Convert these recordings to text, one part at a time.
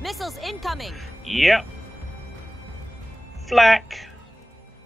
Missiles incoming! Yep. Flak.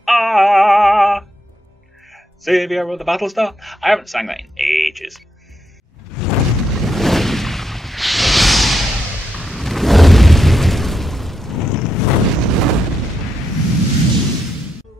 Ah. Savior of the Battlestar. I haven't sang that in ages.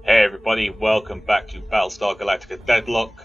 Hey everybody, welcome back to Battlestar Galactica Deadlock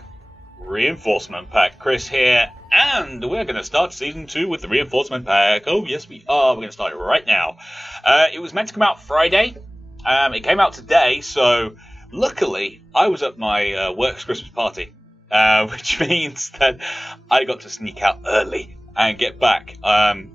Reinforcement Pack. Chris here, and we're going to start Season 2 with the Reinforcement Pack. Oh yes we are, we're going to start it right now. Uh, it was meant to come out Friday, um, it came out today, so luckily I was at my uh, work's Christmas party, uh, which means that I got to sneak out early and get back. Um,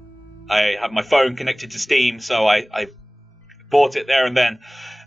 I have my phone connected to Steam, so I, I bought it there and then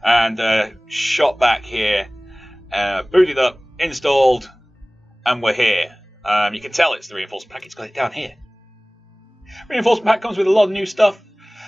and uh, shot back here, uh, booted up, installed, and we're here. Um, you can tell it's the reinforcement pack. It's got it down here. Reinforcement pack comes with a lot of new stuff.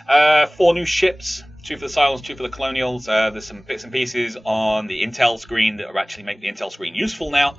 Uh, four new ships, two for the Cylons, two for the Colonials. Uh, there's some bits and pieces on the Intel screen that are actually make the Intel screen useful now.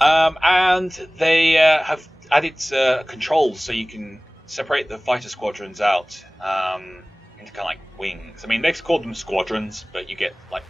Um, and they uh, have added uh, controls so you can separate the fighter squadrons out. Um, into kind of like wings. I mean, they've called them squadrons, but you get like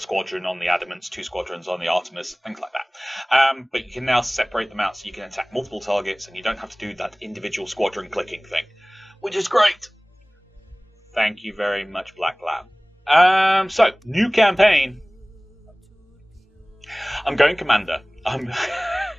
squadron on the Adamants, two squadrons on the Artemis, things like that. Um, but you can now separate them out so you can attack multiple targets and you don't have to do that individual squadron clicking thing, which is great. Thank you very much, Black Lab. Um, so, new campaign. I'm going Commander. Um,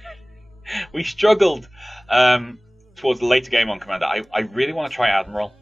we struggled um, towards the later game on Commander. I, I really want to try Admiral.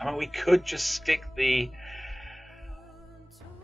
I mean, we could just stick the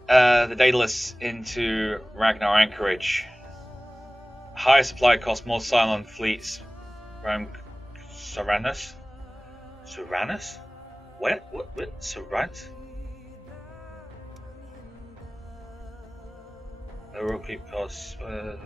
uh, the Daedalus into Ragnar Anchorage. Higher supply cost, more Cylon fleets. Roam Cyrannus? Cyrannus? Where? What? What? Cyrannus? Lower fleet costs. Uh,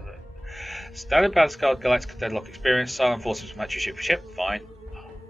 standard Battlestar Galactica Deadlock experience. Cylon forces match your ship ship. Fine.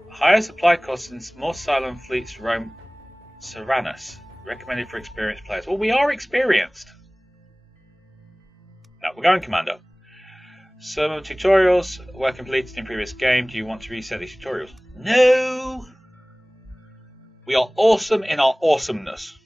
Higher supply costs and more Cylon fleets roam Cyrannus. Recommended for experienced players. Well, we are experienced. No, we're going Commander. Some tutorials were completed in previous game. Do you want to reset these tutorials? No! We are awesome in our awesomeness.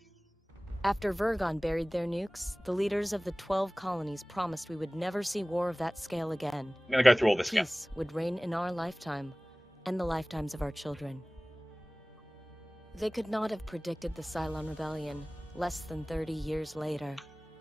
After Virgon buried their nukes, the leaders of the 12 colonies promised we would never see war of that scale again. I'm going to go through all this again. Peace would reign in our lifetime, and the lifetimes of our children. They could not have predicted the Cylon Rebellion less than 30 years later.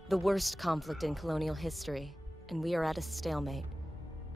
The worst conflict in colonial history, and we are at a stalemate.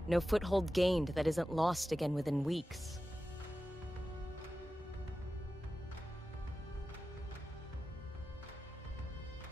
No foothold gained that isn't lost again within weeks.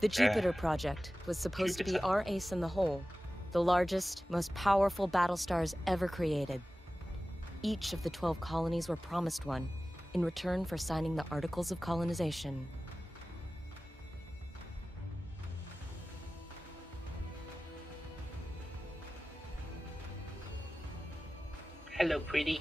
The Jupiter Project was supposed to be our ace in the hole, the largest, most powerful battlestars ever created. Each of the 12 colonies were promised one, in return for signing the Articles of Colonization. Hello, pretty.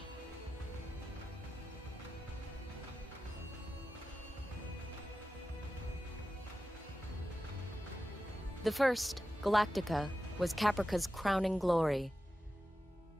The first, Galactica, was Caprica's crowning glory.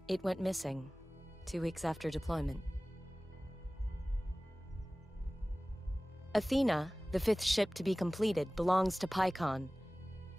It went missing, two weeks after deployment. Athena, the fifth ship to be completed, belongs to Picon.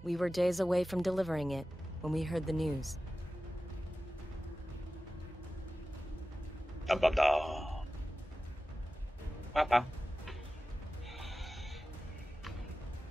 We were days away from delivering it when we heard the news. Dum dum dum. Wow.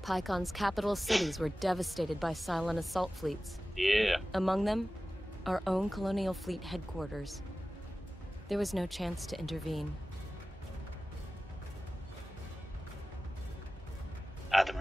Picon's capital cities were devastated by Cylon assault fleets. Yeah. Among them, our own colonial fleet headquarters. There was no chance to intervene.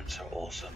Adamants are awesome.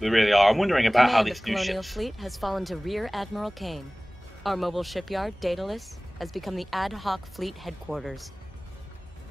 They really are. I'm wondering about how these new colonial ships. fleet has fallen to Rear Admiral Kane. Our mobile shipyard, Daedalus, has become the ad hoc fleet headquarters.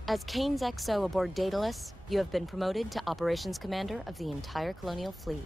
As Kane's XO aboard Daedalus, you have been promoted to operations commander of the entire colonial fleet.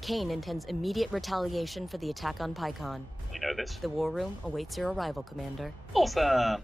Kane intends immediate retaliation for the attack on Picon. We know this. The war room awaits your arrival, Commander. Awesome.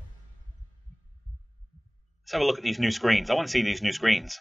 Let's have a look at these new screens. I want to see these new screens.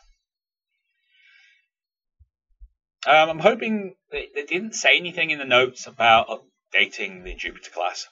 Um, I'm hoping they, they didn't say anything in the notes about updating the Jupiter class.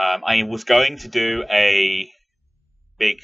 Um, I was going to do a big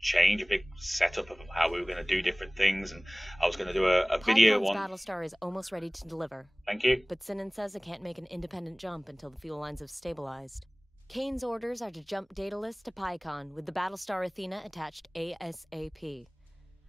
change, a big setup of how we were going to do different things, and I was going to do a, a video on. Battlestar is almost ready to deliver, Thank you. but Sinan says it can't make an independent jump until the fuel lines have stabilized. Kane's orders are to jump Daedalus to Picon with the Battlestar Athena attached ASAP.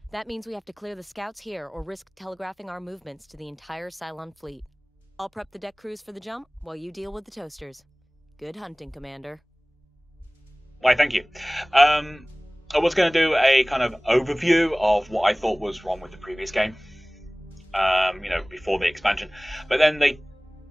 That means we have to clear the scouts here or risk telegraphing our movements to the entire Cylon fleet. I'll prep the deck crews for the jump while you deal with the toasters. Good hunting, Commander. Why, thank you. Um, I was going to do a kind of overview of what I thought was wrong with the previous game, um, you know, before the expansion. But then they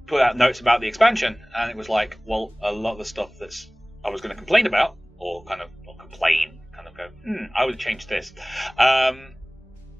put out notes about the expansion, and it was like, well, a lot of the stuff that's I was going to complain about, or kind of not complain, kind of go, hmm, I would change this, um,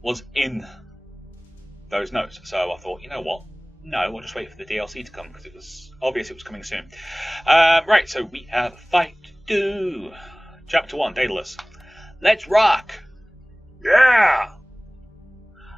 was in those notes. So I thought, you know what? No, we'll just wait for the DLC to come because it was obvious it was coming soon. Uh, right, so we have a fight to do. Chapter 1, Daedalus. Let's rock! Yeah!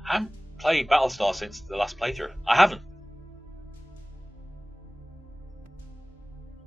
I haven't played Battlestar since the last playthrough. I haven't.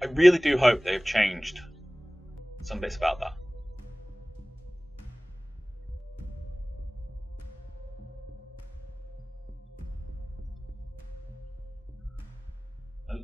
I really do hope they have changed some bits about that.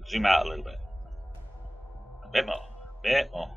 Zoom out a little bit. A bit more. A bit more.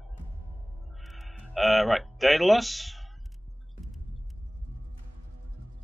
Uh, right, Daedalus.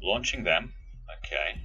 Launching them. Okay.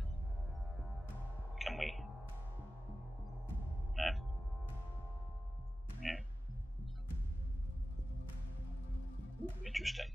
Interesting.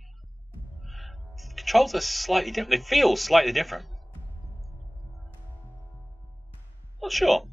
The controls are slightly different. They feel slightly different. Not sure.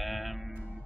Um,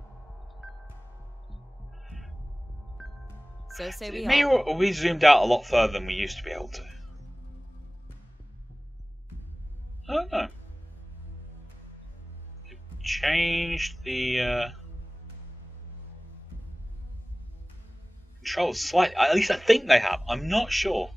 So say we maybe we zoomed out a lot further than we used to be able to. I don't know. They've changed the uh, slightly. At least I think they have. I'm not sure.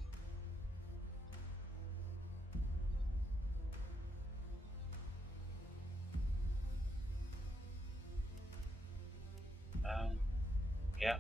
Um, yeah.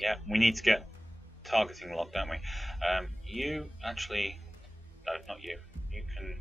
Yeah, we need to get targeting locked, don't we? Um, you actually, no, not you. You can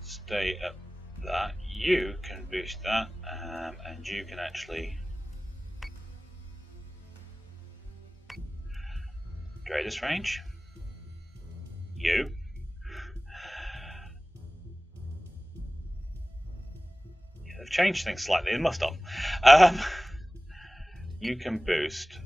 stay at that. You can boost that, um, and you can actually greatest range. You. Yeah, they've changed things slightly. They must have. Um, you can boost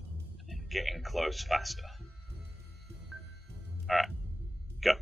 and get in close faster. Alright, go.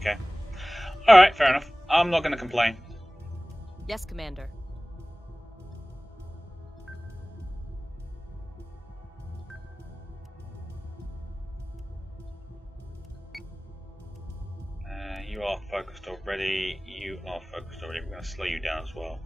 Okay. Alright, fair enough. I'm not going to complain. Yes, Commander. Uh, you are focused already. You are focused already. We're going to slow you down as well.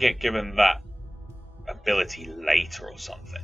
Get given that ability later or something.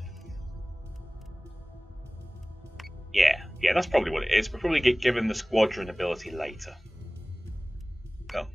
Yeah, yeah, that's probably what it is. We'll probably get given the squadron ability later. Go.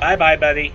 Bye bye, buddy.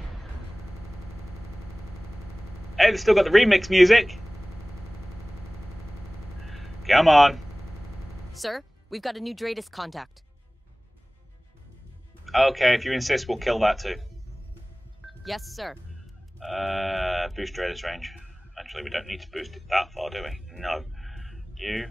Hey, they've still got the remix music. Come on. Sir, we've got a new DRADIS contact. Okay, if you insist, we'll kill that too. Yes, sir. Uh, boost radius range. Actually, we don't need to boost it that far, do we? No. You.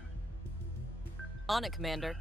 On it, Commander.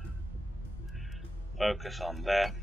Focus on there.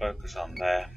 Focus on there.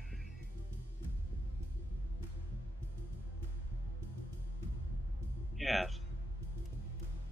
Yes.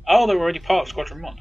Oh, they were already part of Squadron 1. Uh,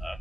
oh.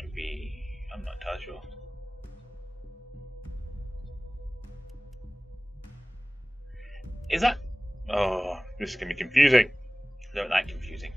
To be... I'm not entirely sure. Is that... Oh, this is to be confusing. I don't like confusing.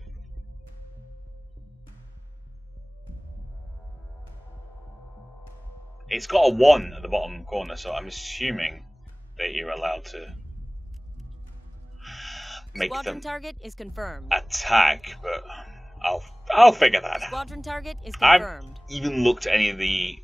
It's got a 1 at the bottom corner, so I'm assuming that you're allowed to make Squadron them target is confirmed. attack, but I'll I'll figure that out. Squadron target is confirmed. I've even looked at any of the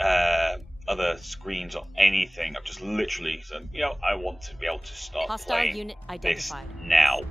uh, other screens or anything. I've just literally said, you know, I want to be able to start Hostile playing unit this identified. now.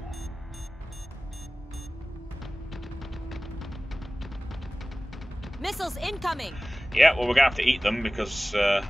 Missiles incoming. Yeah, well, we're gonna have to eat them because uh,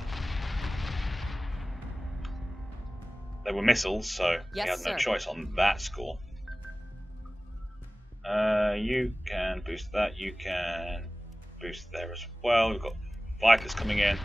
they were missiles, so Yes, we had no sir. choice on that score. Uh, you can boost that. You can boost there as well. We've got Vipers coming in.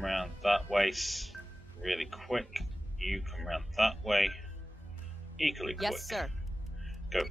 Come round that way really quick. You come round that way equally quick. Yes, sir. Go.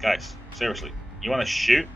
Guys, seriously, you want to shoot?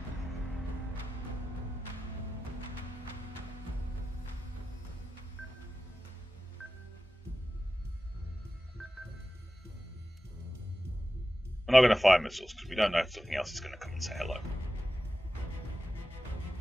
We're not going to fire missiles because we don't know if something else is going to come and say hello.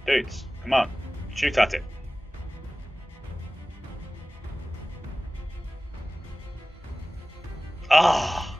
Dudes, come on, shoot at it. Ah!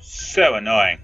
So annoying.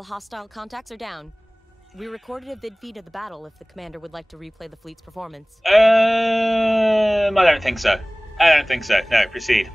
All hostile contacts are down. We recorded a vid feed of the battle if the commander would like to replay the fleet's performance. Um, I don't think so. I don't think so. No, proceed.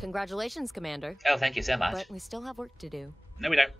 Congratulations, Commander. Oh, thank you so much. But we still have work to do. No, we don't.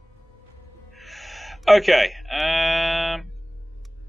Okay. Um,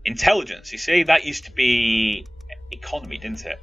intelligence. You see, that used to be economy, didn't it?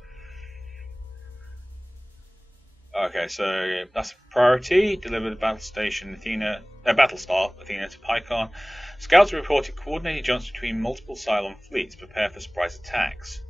Okay, so that's priority. Deliver the battle station Athena, uh, Battlestar Athena to Picon. Scouts reported coordinated jumps between multiple Cylon fleets. Prepare for surprise attacks.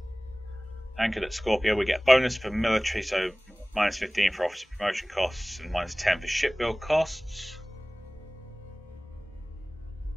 Anchored at Scorpia, we get bonus for military, so minus 15 for officer promotion costs and minus 10 for ship build costs.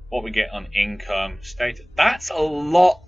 What we get on income state. That's a lot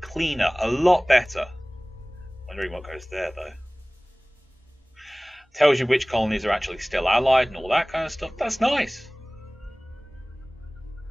cleaner, a lot better. Wondering what goes there though. Tells you which colonies are actually still allied and all that kind of stuff. That's nice.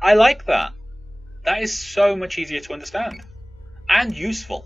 I like that. That is so much easier to understand and useful.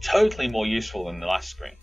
Totally more useful than the last screen.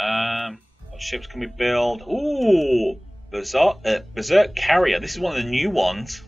Um, what ships can we build? Ooh, Berserk, uh, Berserk Carrier. This is one of the new ones.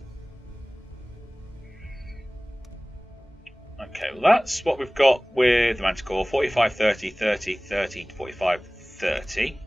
Okay, well that's what we've got with the Manticore. 45, 30, 30, 30, 45, 30.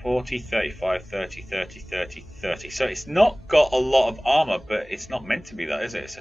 40, 35, 30, 30, 30, 30. So it's not got a lot of armor, but it's not meant to be that, is it? It's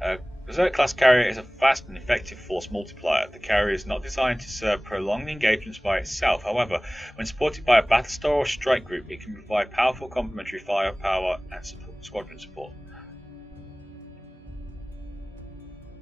a, Berserk class carrier is a fast and effective force multiplier. The carrier is not designed to serve prolonged engagements by itself. However, when supported by a Battlestar or strike group, it can provide powerful complementary firepower and support, squadron support.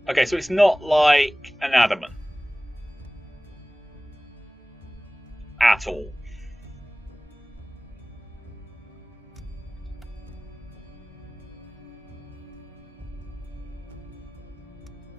Okay, so it's not like an adamant at all.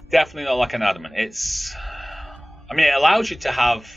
Definitely not like an adamant. It's, I mean, it allows you to have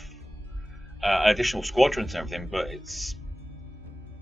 uh, additional squadrons and everything, but it's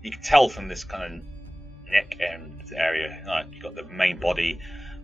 you can tell from this kind of neck end area. Like you've got the main body,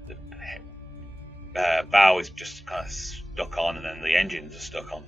the uh, bow is just kind of stuck on, and then the engines are stuck on.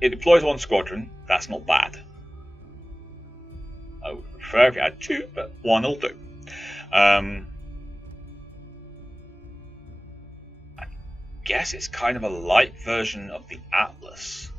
It deploys one squadron. That's not bad. I would prefer if you had two, but one will do. Um, I guess it's kind of a light version of the Atlas.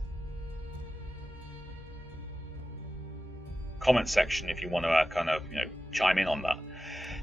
Comment section if you want to uh, kind of you know chime in on that.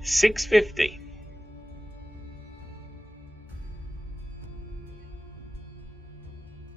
650.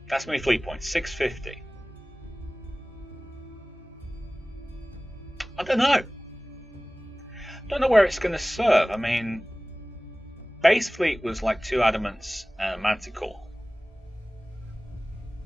That's my fleet points. 650. I don't know. Don't know where it's going to serve. I mean, base fleet was like two adamants and a manticore.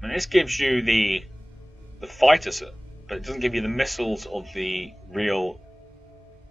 And this gives you the the fighters, but it doesn't give you the missiles of the real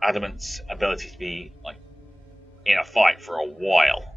adamant's ability to be like in a fight for a while.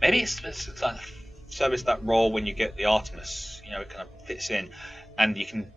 Maybe it's, it's of service that role when you get the Artemis. You know, it kind of fits in, and you can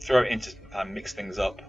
throw it into kind of mix things up.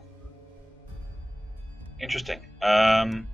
Interesting. Um,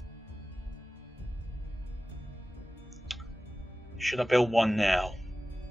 should I build one now?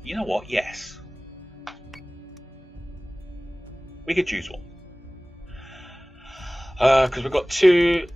You know what? Yes. We could choose one. Because uh, we've got two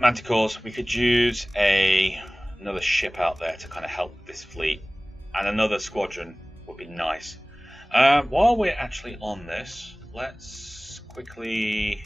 manticores. We could use a another ship out there to kind of help this fleet, and another squadron would be nice. Uh, while we're actually on this, let's quickly.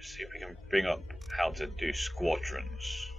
See if we can bring up how to do squadrons.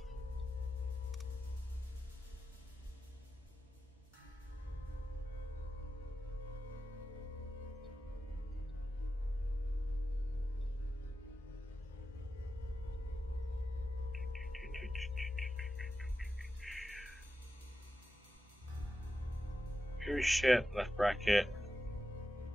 Ship, left bracket.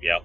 Yep.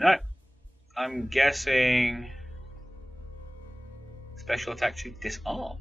No. I'm guessing special attack to disarm.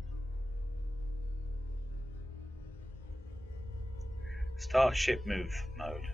Start ship move mode.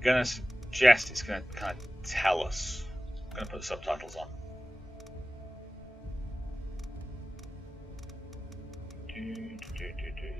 Gonna suggest it's gonna kind of tell us. I'm gonna put subtitles on.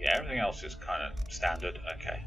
Yeah, everything else is kind of standard. Okay.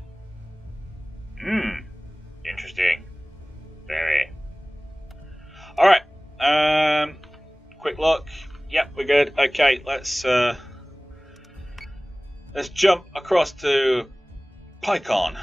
Hmm. Interesting. Very. All right. Um. Quick look. Yep, we're good. Okay, let's uh, let's jump across to Picon.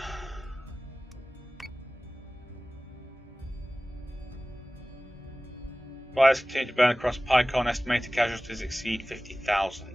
Fires continue to burn across Picon. Estimated casualties exceed 50,000.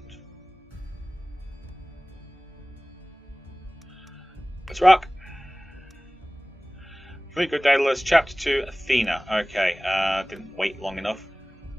Let's rock. Fleet Good Daedalus, Chapter 2, Athena. Okay, uh, didn't wait long enough.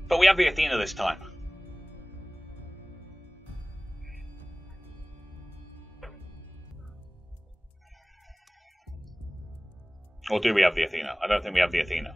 But we have the Athena this time. Or do we have the Athena? I don't think we have the Athena.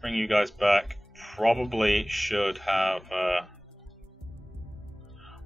Bring you guys back. Probably should have uh,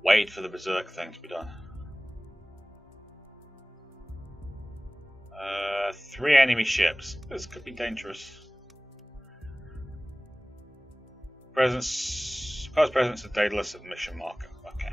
wait for the Berserk thing to be done. Uh, three enemy ships. This could be dangerous. Presence. Past presence of Daedalus at mission marker. Okay.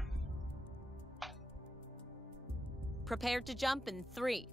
Prepared to jump in three,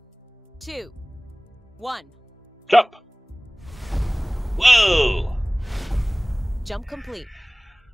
two, one. Jump! Whoa! Jump complete.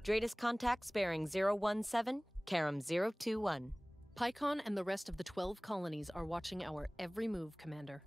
DRADIS contacts bearing 017, carom 021. Picon and the rest of the 12 colonies are watching our every move, Commander.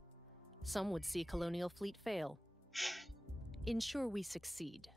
Some would see Colonial Fleet fail. Ensure we succeed.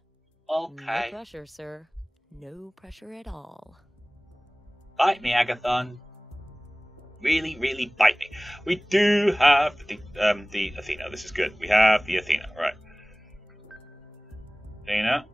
Okay. No pressure, sir. No pressure at all. Bite me, Agathon. really, really bite me. We do have the um, the Athena. This is good. We have the Athena, right? Athena,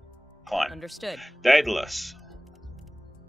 climb. Understood. Daedalus.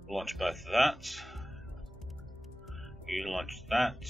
Launch both of that. You launch that.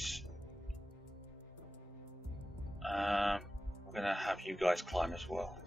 Um, we're gonna have you guys climb as well.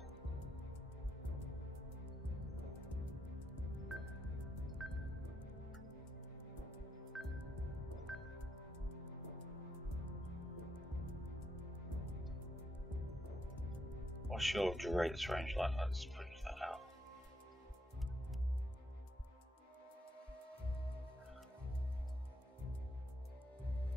What's your DRADIS range like? Let's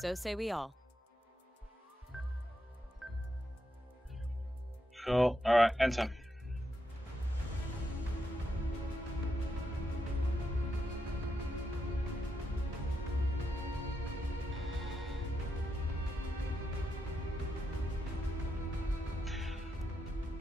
So say we all. Cool. Alright, enter.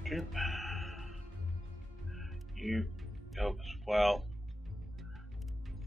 Doop. You help as well.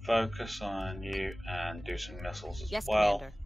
Focus on you and do some missiles as Yes, well. Commander.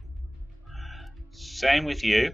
Same with you.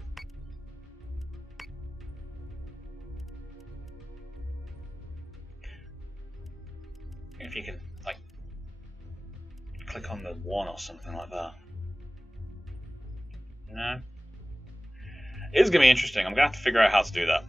If you can, like, click on the one or something like that. No? It is going to be interesting. I'm going to have to figure out how to do that.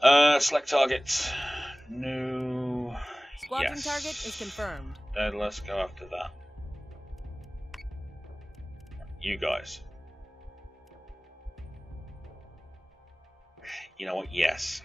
Uh, select target. No. Squadron yes. target is confirmed. Then let's go after that. You guys. You know what? Yes.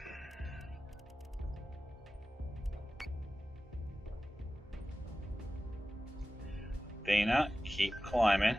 Dana, keep climbing.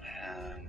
Um,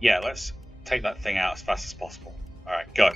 yeah, let's take that thing out as fast as possible. Alright, go.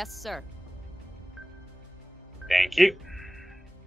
Yes, sir. Thank you.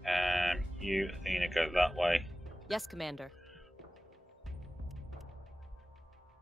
Um, you, Athena, go that way. Yes, Commander.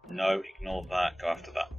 No, ignore that. Go after that.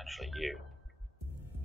Actually, you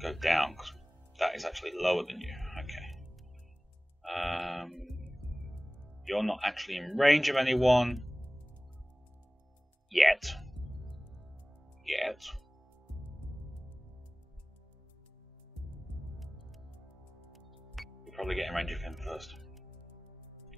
go down because that is actually lower than you. Okay. Um, you're not actually in range of anyone yet. Yet. Probably get in range of him first.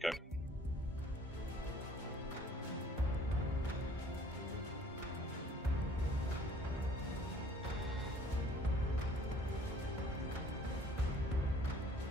Go.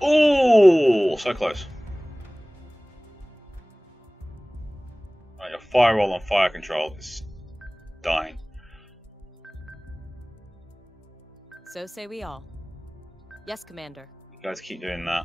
Oh, so close. Right, your firewall on fire control is dying. So say we all. Yes, Commander. You guys keep doing that.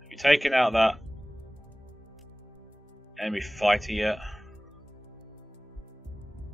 Have you taken out that enemy fighter yet?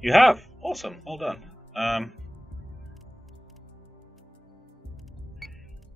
You have. Awesome. Well done. Um,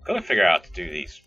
got to figure out how to do these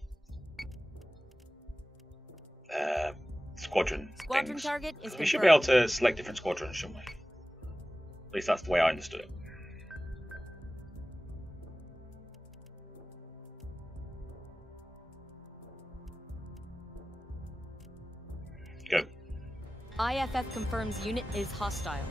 uh, squadron Squadron things. target is We should be able to select different squadrons, shouldn't we? At least that's the way I understood it. IFF confirms unit is hostile.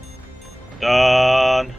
Done.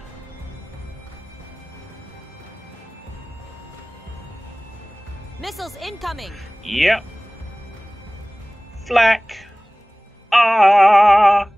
Missiles incoming! Yep. Flak. Ah.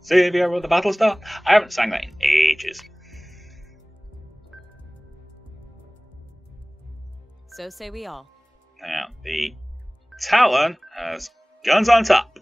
Savior of the Battlestar. I haven't sang that in ages. So say we all. Now, the Talon has guns on top,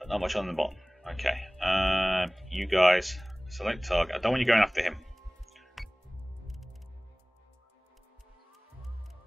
but not much on the bottom. Okay, um, you guys select target. I don't want you going after him.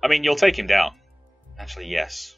I mean, you'll take him down. Actually, yes.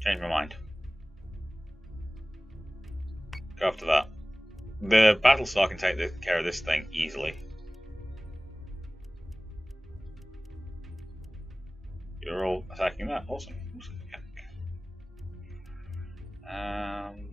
Change my mind. Go after that. The Battlestar can take care of this thing easily. You're all attacking that. Awesome. awesome. Um,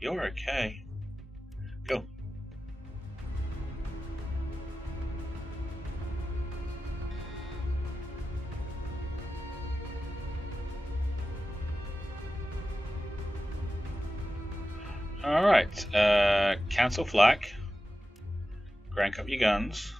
you're okay. Go. Alright, uh, cancel flak. Crank up your guns.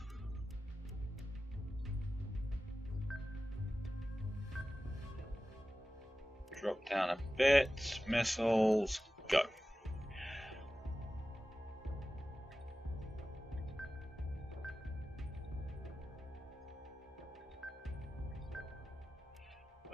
Down bit. Missiles, go.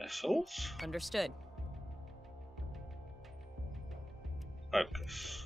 Missiles. Understood. Focus.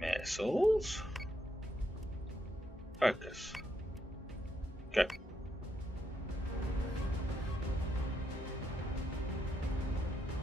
Missiles. Focus. Go.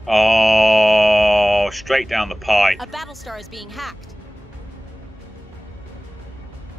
Oh, straight down the pipe. A Battlestar is being hacked.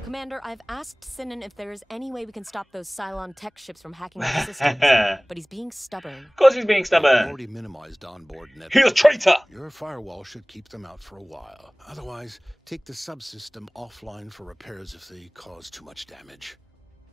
Commander, I've asked Sinan if there is any way we can stop those Cylon tech ships from hacking our systems, but he's being stubborn. Of course he's being I've stubborn. already minimized onboard net. He's a traitor! Your firewall should keep them out for a while. Otherwise, take the subsystem offline for repairs if they cause too much damage.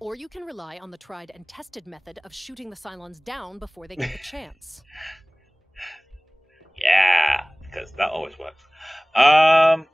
Or you can rely on the tried and tested method of shooting the Cylons down before they get the chance. Yeah, because that always works. Um,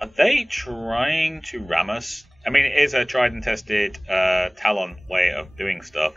are they trying to ram us? I mean, it is a tried and tested uh, Talon way of doing stuff.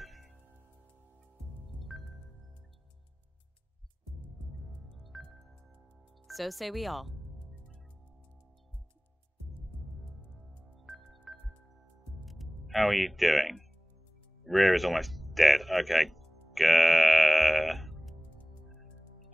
So say we all. How are you doing? Rear is almost dead. Okay. Go.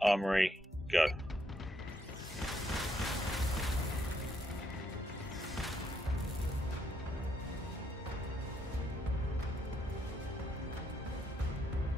Armory, go.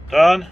Done.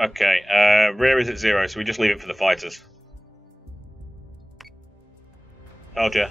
Okay, uh, rear is at zero, so we just leave it for the fighters. Told ya.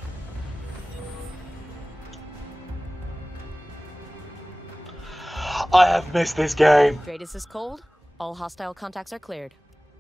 I have missed this game. DRADIS is cold. All hostile contacts are cleared.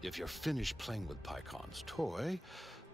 If you're finished playing with Picon's toy,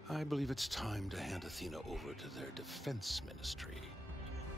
I believe it's time to hand Athena over to their defense ministry.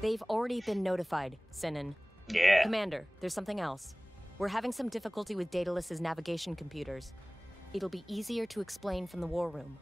They've already been notified, Sinan. Yeah. Commander, there's something else. We're having some difficulty with Daedalus's navigation computers. It'll be easier to explain from the war room.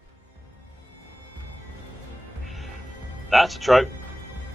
That's a trope.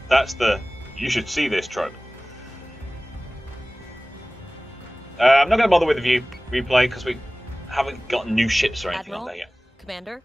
That's the you should see this trope. Uh, I'm not going to bother with the view replay because we haven't got new ships or anything Admiral? on there yet. Commander,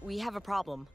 we have a problem.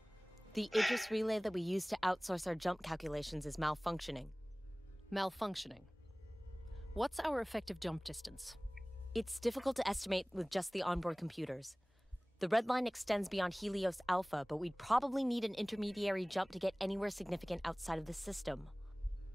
The Idris relay that we use to outsource our jump calculations is malfunctioning. Malfunctioning. What's our effective jump distance? It's difficult to estimate with just the onboard computers. The red line extends beyond Helios Alpha, but we'd probably need an intermediary jump to get anywhere significant outside of the system.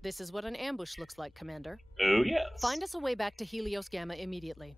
This is what an ambush looks like, Commander. Oh yes. Find us a way back to Helios Gamma immediately.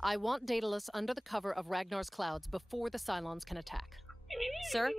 I want Daedalus under the cover of Ragnar's clouds before the Cylons can attack. Sir,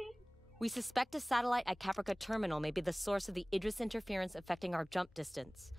we suspect a satellite at Caprica Terminal may be the source of the Idris interference affecting our jump distance.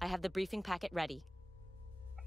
I have the briefing packet ready.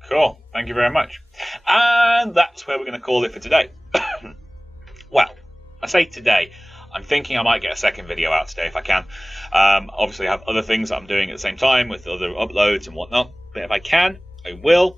Cool. Thank you very much. And that's where we're going to call it for today. well, I say today. I'm thinking I might get a second video out today if I can. Um, obviously, I have other things that I'm doing at the same time with other uploads and whatnot. But if I can, I will.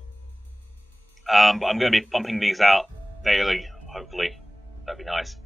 Um, but I'm going to be pumping these out daily, hopefully. That'd be nice.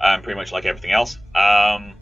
Um, pretty much like everything else. Um,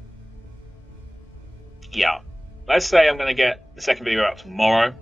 yeah. Let's say I'm going to get the second video out tomorrow.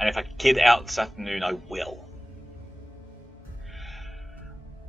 And if I can get out this afternoon, I will.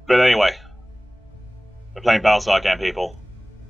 But anyway, we're playing Battlestar again, people.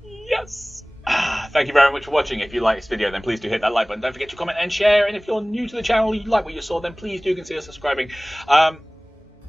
Yes! Thank you very much for watching. If you like this video, then please do hit that like button. Don't forget to comment and share. And if you're new to the channel, you like what you saw, then please do consider subscribing. Um,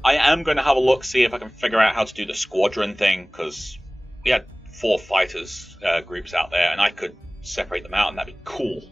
I am going to have a look, see if I can figure out how to do the squadron thing, because we had four fighters uh, groups out there, and I could separate them out, and that'd be cool.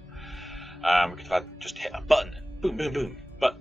Um, we could just hit a button, boom, boom, boom. But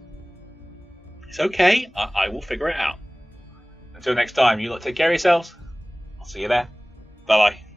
it's okay. I, I will figure it out. Until next time, you lot take care of yourselves. I'll see you there. Bye bye.